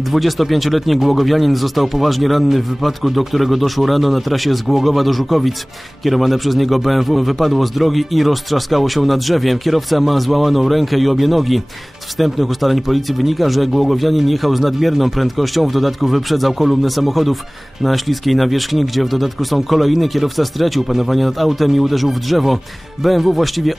25-letni Głogowianin został poważnie ranny w wypadku, do którego doszło rano na trasie z Głogowa do Żukowic. Kierowane przez niego BMW wypadło z drogi i roztrzaskało się na drzewie. Kierowca ma złamaną rękę i obie nogi. Wstępnych ustaleń policji wynika, że Głogowianin jechał z nadmierną prędkością, w dodatku wyprzedzał kolumnę samochodów. Na śliskiej nawierzchni, gdzie w dodatku są kolejny, kierowca stracił panowanie nad autem i uderzył w drzewo. BMW właściwie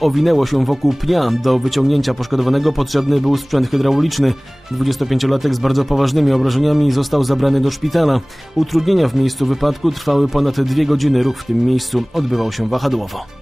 owinęło się wokół pnia. Do wyciągnięcia poszkodowanego potrzebny był sprzęt hydrauliczny. 25-latek z bardzo poważnymi obrażeniami został zabrany do szpitala. Utrudnienia w miejscu wypadku trwały ponad dwie godziny. Ruch w tym miejscu odbywał się wahadłowo.